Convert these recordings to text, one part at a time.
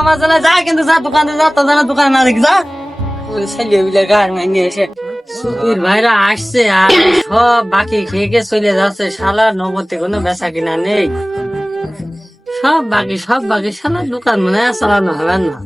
আমার জানা যা কিন্তু যা দোকানে যা তো জানা দোকানে না দেখি যা। ওই ছেলে বিলে গান মাইনে এসে। সুধীর ভাইরা আসছে আর সব বাকি খেয়ে খেয়ে চলে যাচ্ছে। শালা নগদে কোনো বেচা কিনা নেই। সব বাকি সব বাকি। শালা দোকান মনে হয় চালানো হবে না।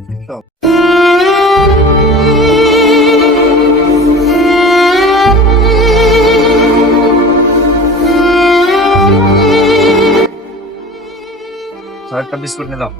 একটা বিস্কুট নিলাম।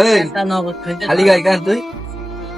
এই একটা নগদ খাইতে খালি গাই কেন তুই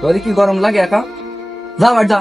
তোর কি গরম লাগে একা যা বাড়ি যা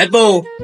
এই বউ হ্যাঁ বাবা।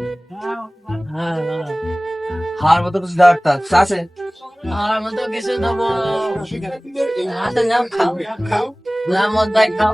হার মতো কিছু দাঁড়টা আছে আর মতো কিছু দেবো। হাতে নাও খাও। নাম মত ভাই খাও।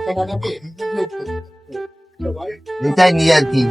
এটাই নিয়ে আর কি।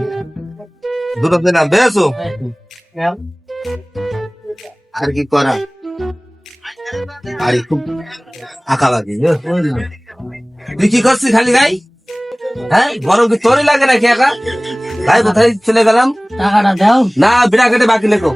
দুটো দিন আর আর কি করা? আর খুব আঁকা লাগে তুই কি করছিস খালি গাই হ্যাঁ গরম কি তোরই লাগে নাকি একা? ভাই কোথায় চলে গেলাম? টাকাটা দাও। না বিড়া কেটে বাকি লেখো।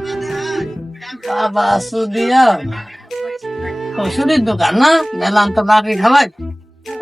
বাবা সুদিয়া ওষুধের দোকান না? মেলাম তো বাকি খাবার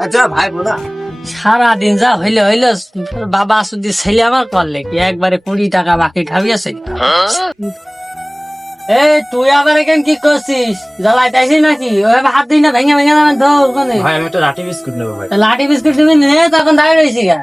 আচ্ছা ভাই বোনা। সারাদিন যা হইলে হইলে বাবা সুদি ছেলে আমার করলে কি? একবারে কুড়ি টাকা বাকি খাবি আছে। এই তুই আবার এখানে কি করছিস? জ্বালাইতেছিস নাকি? ওইভাবে হাত দিই না ভেঙে ভেঙে যাবেন তো ভাই আমি রাটি বিস্কুট নেব ভাই। লাঠি বিস্কুট তুমি নে তখন দাঁড়িয়ে রয়েছি গা।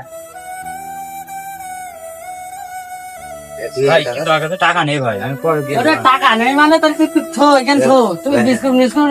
ভাই কিন্তু টাকা নেই ভাই। আমি পরে টাকা নেই মানে তোর তুই তুই থো এখানে থো। তুই বিস্কুট মিস্কুট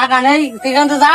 টাকা নেই। তুই এখান যা।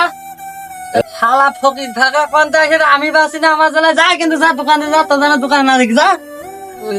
শালা ফকির থাকা পঞ্চাশের আমি বাসি না আমার জানা যা কিন্তু যা দোকানে যা তো জানা দোকানে না দেখি যা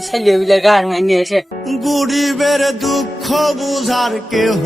ছেলে গান মাইনে এসে। গরিবের দুঃখ বুঝার কেহ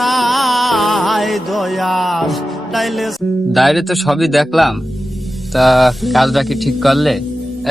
নাই দয়াল। তাইলে ডায়েরি তো সবই দেখলাম। তা কাজটা কি ঠিক করলে?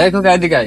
এই খোকা এদিকে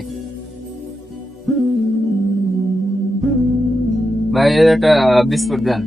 ভাই একটা বিস্কুট দেন।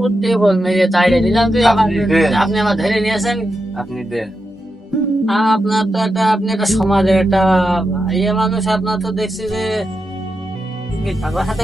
ও মেরে চাইড়ে দিলাম তুই আপনি আমার ধরে নিয়েছেন। আপনি দেন। আপনার তো একটা আপনি একটা সমাজের একটা ইয়ে মানুষ আপনার তো দেখছি যে হাতে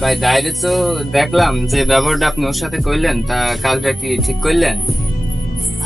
ভাই ডায়েরি তো দেখলাম যে ব্যবহারটা আপনি ওর সাথে করলেন তা কাজটা কি ঠিক করলেন?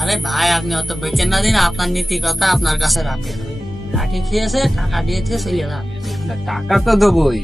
আরে ভাই আপনি অত বেচেন না দিন আপনার নীতি কথা আপনার কাছে রাখেন। লাঠি খেয়েছে টাকা দিয়েছে চলে না টাকা তো দেবোই।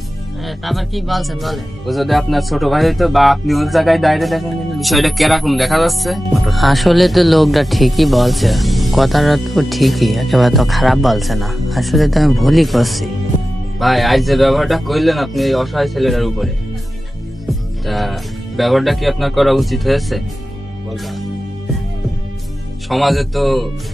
তারপর কি বলছেন বলে ও যদি আপনার ছোট ভাই হইতো বা আপনি ওর জায়গায় ডায়েরি দেখেন বিষয়টা কীরকম দেখা যাচ্ছে? আসলে তো লোকটা ঠিকই বলছে কথাটা তো ঠিকই একেবারে তো খারাপ বলছে না। আসলে তো আমি ভুলই করছি। ভাই আজ যে ব্যবহারটা করলেন আপনি এই অসহায় ছেলেটার উপরে তা ব্যবহারটা কি আপনার করা উচিত হয়েছে? সমাজে তো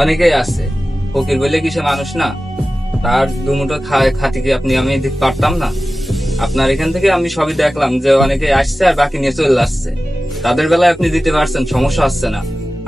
অনেকেই আছে ফকির বলে কি সে মানুষ না। তার দুমুটো খায় খাতি কি আপনি আমি পারতাম না। আপনার এখান থেকে আমি সবই দেখলাম যে অনেকে আসছে আর বাকি নিয়ে চলে আসছে। তাদের বেলায় আপনি দিতে পারছেন, সমস্যা আসছে না।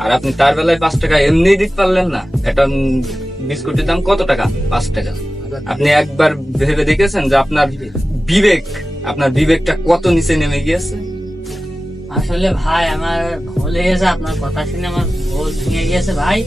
আর আপনি তার বেলায় পাঁচ টাকা এমনি দিতে পারলেন না। এটা বিস্কুটের দাম কত টাকা? পাঁচ টাকা। আপনি একবার ভেবে দেখেছেন যে আপনার বিবেক, আপনার বিবেকটা কত নিচে নেমে গিয়েছে? আসলে ভাই, আমার ভুল হয়ে গেছে। আপনার কথা শুনে আমার ভুল ভেঙে গিয়েছে ভাই।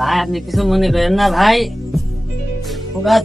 ভাই, আপনি কিছু মনে করেন না ভাই।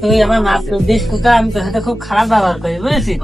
তুই আমার করে দিস আমি তোর সাথে খুব খারাপ ব্যবহার করি বুঝেছিস?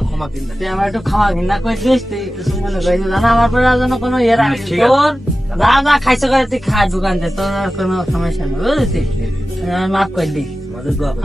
তুই আমার একটু খাওয়া ঘৃণা করে দিস তুই কিছু মনে করিস না আমার পরে আর যেন কোনো ইয়ে রাখিস তোর যা যা খাইছে করে তুই খা দোকান থেকে তোর আর কোনো সমস্যা নেই বুঝেছিস? আমার করে দিস।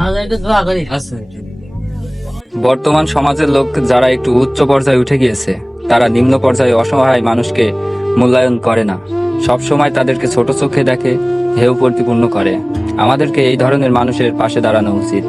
আর একটু দোয়া করিস। বর্তমান সমাজের লোক যারা একটু উচ্চ পর্যায়ে উঠে গিয়েছে তারা নিম্ন পর্যায়ে অসহায় মানুষকে মূল্যায়ন করে না। সব সময় তাদেরকে ছোট চোখে দেখে হেউ প্রতিপূর্ণ করে। আমাদেরকে এই ধরনের মানুষের পাশে দাঁড়ানো উচিত।